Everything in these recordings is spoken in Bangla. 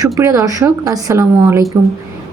সুপ্রিয় দর্শক, আসসালামু আলাইকুম।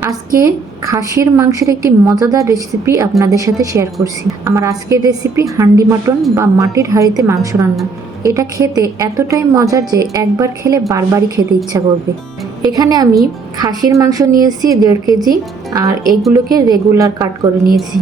আজকে খাসির মাংসের একটি মজাদার রেসিপি আপনাদের সাথে শেয়ার করছি। আমার আজকের রেসিপি হান্ডি মাটন বা মাটির হাঁড়িতে মাংস রান্না। এটা খেতে এতটাই মজার যে একবার খেলে বারবারই খেতে ইচ্ছা করবে। এখানে আমি খাসির মাংস নিয়েছি দেড় কেজি আর এগুলোকে রেগুলার কাট করে নিয়েছি।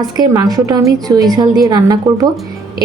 আজকের মাংসটা আমি চুই ঝাল দিয়ে রান্না করব।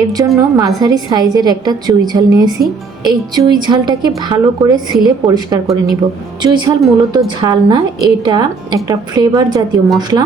এর জন্য মাঝারি সাইজের একটা চুই ঝাল নিয়েছি। এই চুই ঝালটাকে ভালো করে সিলে পরিষ্কার করে নিব। চুই ঝাল মূলত ঝাল না, এটা একটা ফ্লেভার জাতীয় মশলা,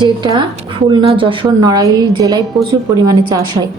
যেটা খুলনা, যশোর, নড়াইল জেলায় প্রচুর পরিমাণে চাষ হয়।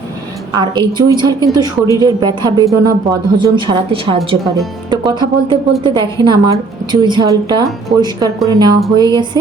আর এই চুই ঝাল কিন্তু শরীরের ব্যথা, বেদনা, বদহজম সারাতে সাহায্য করে। তো কথা বলতে বলতে দেখেন আমার চুই ঝালটা পরিষ্কার করে নেওয়া হয়ে গেছে।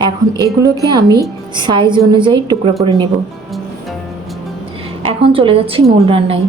এখন এগুলোকে আমি সাইজ অনুযায়ী টুকরো করে নেব। এখন চলে যাচ্ছি মূল রান্নায়।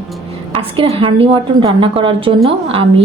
আজকের হাঁড়ি মাটন রান্না করার জন্য আমি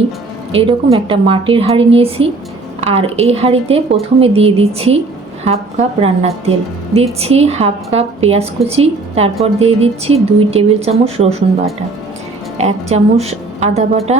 এরকম একটা মাটির হাঁড়ি নিয়েছি আর এই হাঁড়িতে প্রথমে দিয়ে দিচ্ছি হাফ কাপ রান্নার তেল। দিচ্ছি হাফ কাপ পেঁয়াজ কুচি, তারপর দিয়ে দিচ্ছি দুই টেবিল চামচ রসুন বাটা, এক চামচ আদা বাটা,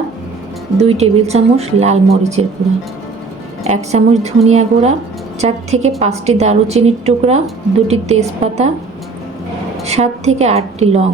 দুই টেবিল চামচ লাল মরিচের গুঁড়া, এক চামচ ধনিয়া গুঁড়া, চার থেকে পাঁচটি দারুচিনির টুকরা, দুটি তেজপাতা সাত থেকে আটটি লং।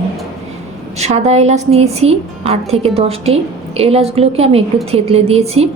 সাদা এলাচ নিয়েছি, আট থেকে দশটি। এলাচগুলোকে আমি একটু থেতলে দিয়েছি।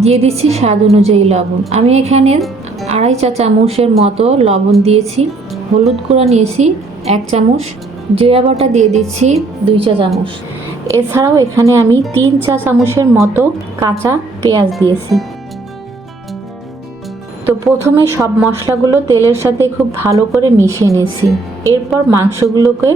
দিয়ে দিচ্ছি স্বাদ অনুযায়ী লবণ। আমি এখানে আড়াই চা চামচের মতো লবণ দিয়েছি। হলুদ গুঁড়া নিয়েছি, এক চামচ। জিরা বাটা দিয়ে দিচ্ছি, দুই চা চামচ। এছাড়াও এখানে আমি তিন চা চামচের মতো কাঁচা পেঁয়াজ দিয়েছি। তো প্রথমে সব মশলাগুলো তেলের সাথে খুব ভালো করে মিশিয়ে নিয়েছি। এরপর মাংসগুলোকে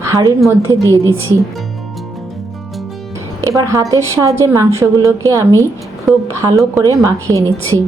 হাঁড়ির মধ্যে দিয়ে দিচ্ছি। এবার হাতের সাহায্যে মাংসগুলোকে আমি খুব ভালো করে মাখিয়ে নিচ্ছি।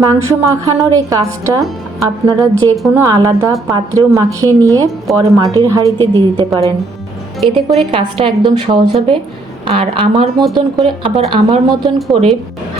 মাংস মাখানোর এই কাজটা আপনারা যে কোনো আলাদা পাত্রেও মাখিয়ে নিয়ে পরে মাটির হাঁড়িতে দিয়ে দিতে পারেন। এতে করে কাজটা একদম সহজ হবে। আর আমার মতন করে, আবার আমার মতন করে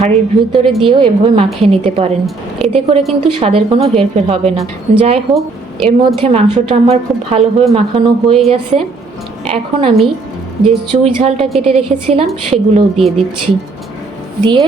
হাঁড়ির ভিতরে দিয়েও এভাবে মাখিয়ে নিতে পারেন। এতে করে কিন্তু স্বাদের কোনো হেরফের হবে না। যাই হোক, এর মধ্যে মাংসটা আমার খুব ভালোভাবে মাখানো হয়ে গেছে। এখন আমি যে চুই ঝালটা কেটে রেখেছিলাম, সেগুলোও দিয়ে দিচ্ছি। দিয়ে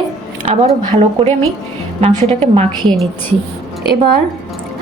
আবারও ভালো করে আমি মাংসটাকে মাখিয়ে নিচ্ছি। এবার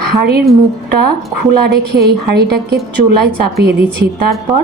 হাঁড়ির মুখটা খোলা রেখে এই হাঁড়িটাকে চুলায় চাপিয়ে দিচ্ছি। তারপর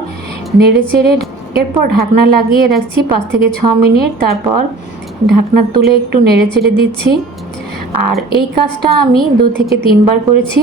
নেড়ে চেড়ে এরপর ঢাকনা লাগিয়ে রাখছি পাঁচ থেকে ছ মিনিট। তারপর ঢাকনা তুলে একটু নেড়ে চেড়ে দিচ্ছি। আর এই কাজটা আমি দু থেকে তিনবার করেছি।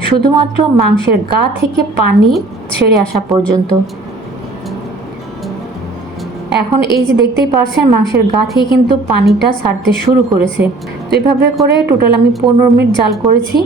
শুধুমাত্র মাংসের গা থেকে পানি ছেড়ে আসা পর্যন্ত। এখন এই যে দেখতেই পারছেন, মাংসের গা থেকে কিন্তু পানিটা ছাড়তে শুরু করেছে। তো এভাবে করে টোটাল আমি পনেরো মিনিট জাল করেছি।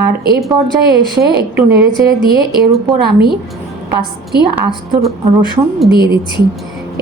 আর এই পর্যায়ে এসে একটু নেড়েচেড়ে দিয়ে এর উপর আমি পাঁচটি আস্ত রসুন দিয়ে দিচ্ছি।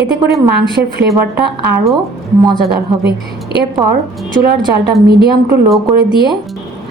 এতে করে মাংসের ফ্লেভারটা আরও মজাদার হবে। এরপর চুলার জালটা মিডিয়াম টু লো করে দিয়ে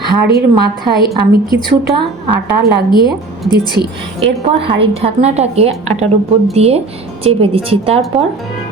হাঁড়ির মাথায় আমি কিছুটা আটা লাগিয়ে দিচ্ছি। এরপর হাঁড়ির ঢাকনাটাকে আটার উপর দিয়ে চেপে দিচ্ছি। তারপর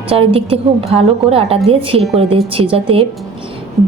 চারিদিক থেকে খুব ভালো করে আটা দিয়ে ছিল করে দিচ্ছি যাতে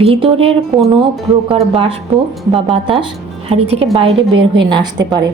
ভিতরের কোনো প্রকার বাষ্প বা বাতাস হাঁড়ি থেকে বাইরে বের হয়ে না আসতে পারে।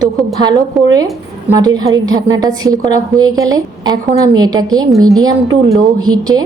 তো খুব ভালো করে মাটির হাঁড়ির ঢাকনাটা সিল করা হয়ে গেলে এখন আমি এটাকে মিডিয়াম টু লো হিটে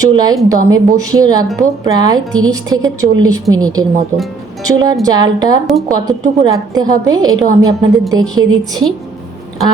চুলায় দমে বসিয়ে রাখব প্রায় তিরিশ থেকে চল্লিশ মিনিটের মতো। চুলার জালটা কতটুকু রাখতে হবে এটাও আমি আপনাদের দেখিয়ে দিচ্ছি।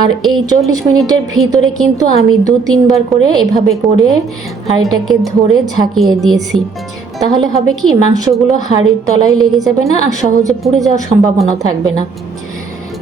আর এই চল্লিশ মিনিটের ভিতরে কিন্তু আমি দু তিনবার করে এভাবে করে হাঁড়িটাকে ধরে ঝাঁকিয়ে দিয়েছি। তাহলে হবে কি, মাংসগুলো হাঁড়ির তলায় লেগে যাবে না আর সহজে পুড়ে যাওয়ার সম্ভাবনা থাকবে না।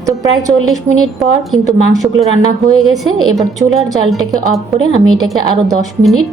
তো প্রায় চল্লিশ মিনিট পর কিন্তু মাংসগুলো রান্না হয়ে গেছে। এবার চুলার জালটাকে অফ করে আমি এটাকে আরও দশ মিনিট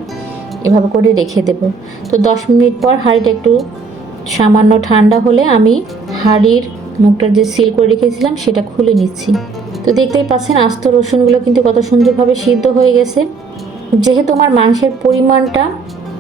এভাবে করে রেখে দেব। তো দশ মিনিট পর হাঁড়িটা একটু সামান্য ঠান্ডা হলে আমি হাঁড়ির মুখটা যে সিল করে রেখেছিলাম সেটা খুলে নিচ্ছি। তো দেখতেই পাচ্ছেন আস্ত রসুনগুলো কিন্তু কত সুন্দরভাবে সিদ্ধ হয়ে গেছে। যেহেতু আমার মাংসের পরিমাণটা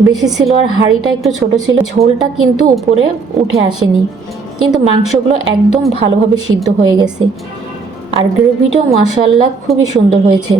বেশি ছিল আর হাঁড়িটা একটু ছোট ছিল, ঝোলটা কিন্তু উপরে উঠে আসেনি। কিন্তু মাংসগুলো একদম ভালোভাবে সিদ্ধ হয়ে গেছে। আর গ্রেভিটাও মাসাল্লাহ খুবই সুন্দর হয়েছে।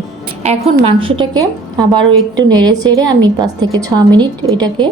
এখন মাংসটাকে আবারও একটু নেড়ে চেড়ে আমি পাঁচ থেকে ছ মিনিট এটাকে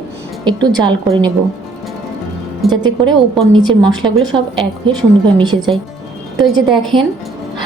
একটু জাল করে নেব। যাতে করে উপর নিচের মশলাগুলো সব এক হয়ে সুন্দরভাবে মিশে যায়। তো এই যে দেখেন,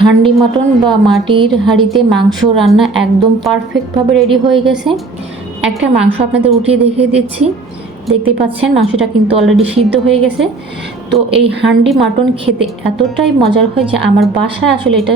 হান্ডি মাটন বা মাটির হাঁড়িতে মাংস রান্না একদম পারফেক্টভাবে রেডি হয়ে গেছে। একটা মাংস আপনাদের উঠিয়ে দেখিয়ে দিচ্ছি। দেখতেই পাচ্ছেন, মাংসটা কিন্তু অলরেডি সিদ্ধ হয়ে গেছে। তো এই হান্ডি মাটন খেতে এতটাই মজার হয় যে আমার বাসায় আসলে এটা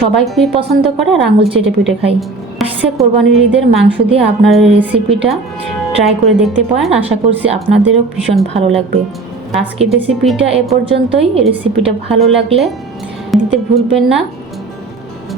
সবাই খুবই পছন্দ করে আর আঙুল চেটে পিটে খাই। আসছে কোরবানির ঈদের মাংস দিয়ে আপনারা রেসিপিটা ট্রাই করে দেখতে পারেন। আশা করছি আপনাদেরও ভীষণ ভালো লাগবে। আজকের রেসিপিটা এ পর্যন্তই। রেসিপিটা ভালো লাগলে দিতে ভুলবেন না।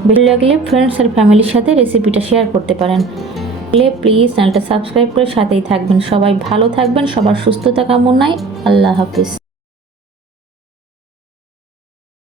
ভালো লাগলে ফ্রেন্ডস আর ফ্যামিলির সাথে রেসিপিটা শেয়ার করতে পারেন। প্লিজ চ্যানেলটা সাবস্ক্রাইব করে সাথেই থাকবেন। সবাই ভালো থাকবেন সবার সুস্থতা কামনায় আল্লাহ হাফিজ।